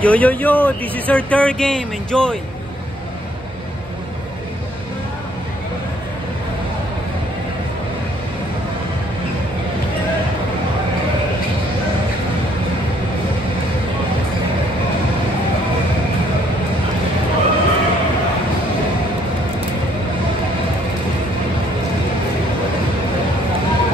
Yo, yo, yo, this is our third game. Enjoy.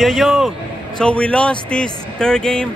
Yo, yo. So we lost this third game,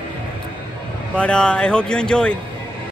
but uh, I hope you enjoyed.